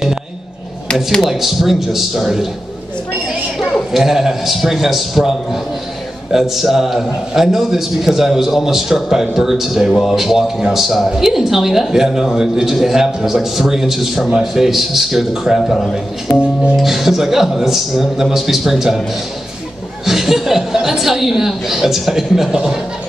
Tuesday night. I feel like spring just started. Spring has sprung. Yeah, spring has sprung. That's uh, I know this because I was almost struck by a bird today while I was walking outside. You didn't tell me that. Yeah, no, it, it, it happened. It was like three inches from my face. It scared the crap out of me. I was like, oh, that's that must be springtime. That's how you know. That's how you know.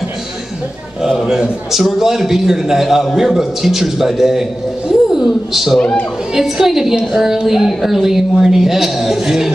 Oh man. So we're glad to be here tonight. Uh, we are both teachers by day, Ooh, so it's going to be an early, early morning. yeah. being-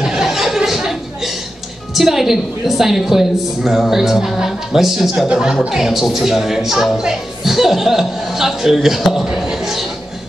Too bad I didn't assign a quiz No, for no. tomorrow. My students got their homework canceled tonight, so there you go.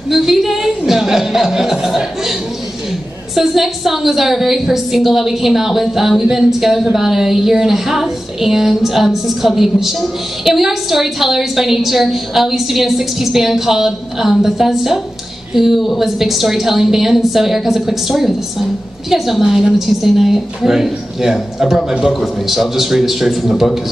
Movie day? No. no, no. so this next song was our very first single that we came out with. Um, we've been together for about a year and a half, and um, this is called The Ignition. And we are storytellers by nature. Uh, we used to be in a six-piece band called um, Bethesda, who was a big storytelling band, and so Eric has a quick story with this one. If you guys don't mind, on a Tuesday night, Right. Yeah. I brought my book with me, so I'll just read it straight from the book. Is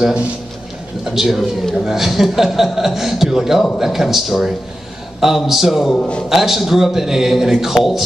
that? I'm joking. I'm not. People are like, oh, that kind of story. Um, so I actually grew up in a in a cult.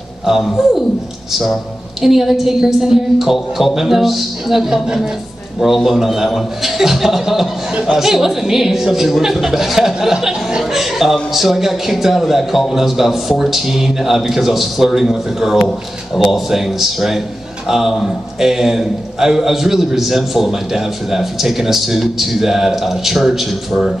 Um, Ooh. so Any other takers in here? cult cult members. no no cult members. We're all alone on that one. Uh, Hey, it wasn't me. Went for the back. Um, so I got kicked out of that cult when I was about 14 uh, because I was flirting with a girl of all things, right? Um, and I, I was really resentful of my dad for that, for taking us to, to that uh, church and for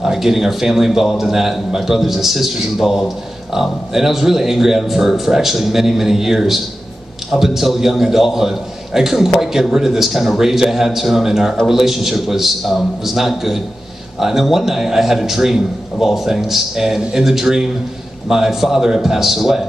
uh, getting our family involved in that and my brothers and sisters involved. Um, and I was really angry at him for, for actually many, many years up until young adulthood. I couldn't quite get rid of this kind of rage I had to him, and our, our relationship was um, was not good. Uh, and then one night I had a dream of all things, and in the dream, my father had passed away,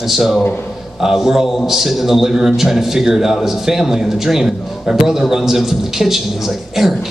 and so uh, we're all sitting in the living room trying to figure it out as a family in the dream. And my brother runs in from the kitchen. He's like, Eric,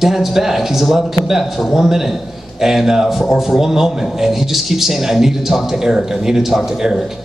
Dad's back. He's allowed to come back for one minute, and uh, for, or for one moment, and he just keeps saying, "I need to talk to Eric. I need to talk to Eric."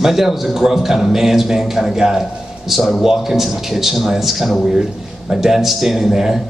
My dad was a gruff kind of man's man kind of guy, and so I walk into the kitchen. Like that's kind of weird. My dad's standing there,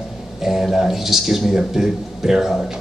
and uh, he just gives me a big bear hug,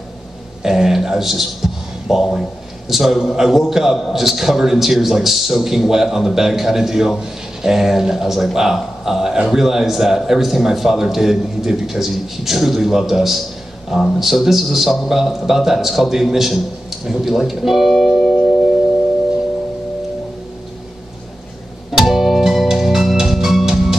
and I was just bawling. And so I, I woke up just covered in tears, like soaking wet on the bed kind of deal. And I was like, wow. Uh, I realized that everything my father did, he did because he, he truly loved us. Um, so this is a song about, about that. It's called The Ignition. I hope you like it.